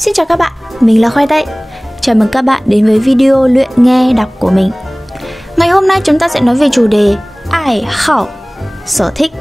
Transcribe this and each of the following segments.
Xin chào các bạn, mình là Khoai Tây. Chào mừng các bạn đến với video luyện nghe đọc của mình. Ngày hôm nay chúng ta sẽ nói về chủ đề Ai khảo Sở thích.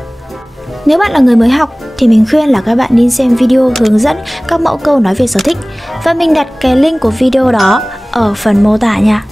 Nếu bạn là người mới học thì mình khuyên là các bạn nên xem video hướng dẫn các mẫu câu nói về sở thích Và mình đặt cái link của video đó ở phần mô tả nha.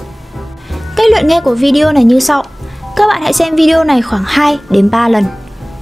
Cách luyện nghe của video này như sau. Các bạn hãy xem video này khoảng 2 đến 3 lần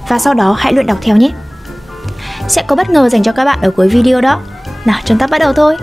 Và sau đó hãy luyện đọc theo nhé. Sẽ có bất ngờ dành cho các bạn ở cuối video đó. 那整到八道都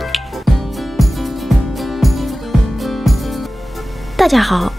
大家好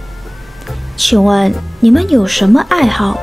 请问你们有什么爱好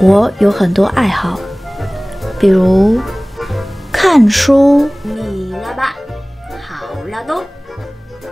我有很多爱好比如看书你拉吧好了都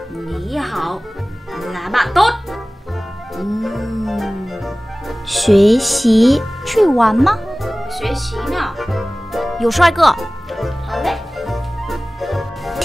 你好拿吧都嗯学习去玩吗学习呢有帅哥好嘞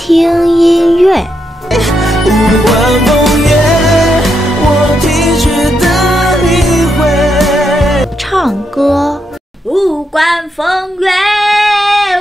听音乐。无关风月，我听觉得你会。唱歌。无关风月，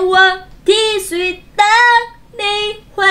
我体恤的你回。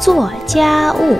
做家务。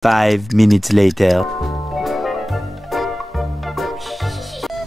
Five minutes later.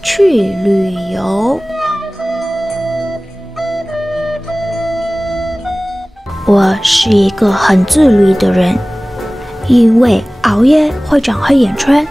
去旅游。我是一个很自律的人，因为熬夜会长黑眼圈，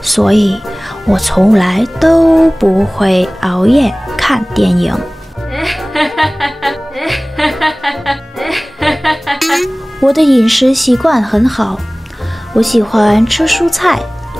所以我从来都不会熬夜看电影。我的饮食习惯很好，我喜欢吃蔬菜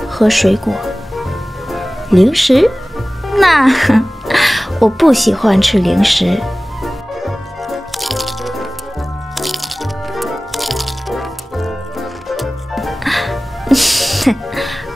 和水果。零食？那 我不喜欢吃零食。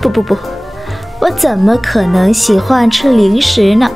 不不不，我怎么可能喜欢吃零食呢？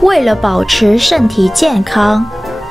为了保持身体健康，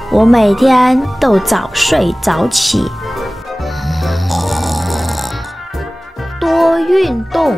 我每天都早睡早起，多运动。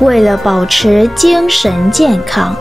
为了保持精神健康，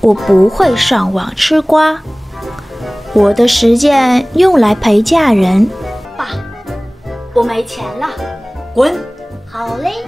我不会上网吃瓜。我的时间用来陪家人。爸，我没钱了。滚！好嘞。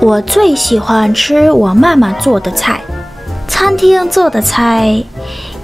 我最喜欢吃我妈妈做的菜，餐厅做的菜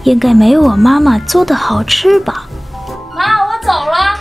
应该没我妈妈做的好吃吧？妈，我走了。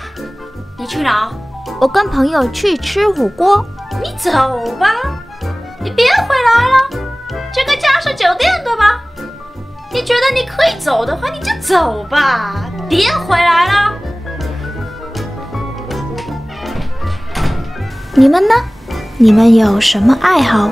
你去哪？我跟朋友去吃火锅。你走吧，你别回来了。这个家是酒店对吧？你觉得你可以走的话，你就走吧，别回来了。你们呢？你们有什么爱好？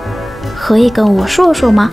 可以跟我说说吗？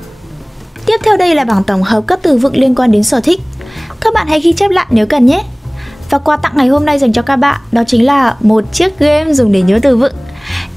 Tiếp theo đây là bảng tổng hợp các từ vựng liên quan đến sở thích. Các bạn hãy ghi chép lại nếu cần nhé. Và quà tặng ngày hôm nay dành cho các bạn đó chính là một chiếc game dùng để nhớ từ vựng.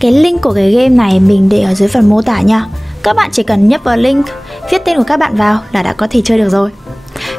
Cái link của cái game này mình để ở dưới phần mô tả nha. Các bạn chỉ cần nhấp vào link, viết tên của các bạn vào là đã có thể chơi được rồi.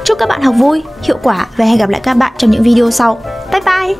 Chúc các bạn học vui, hiệu quả và hẹn gặp lại các bạn trong những video sau. Bye bye!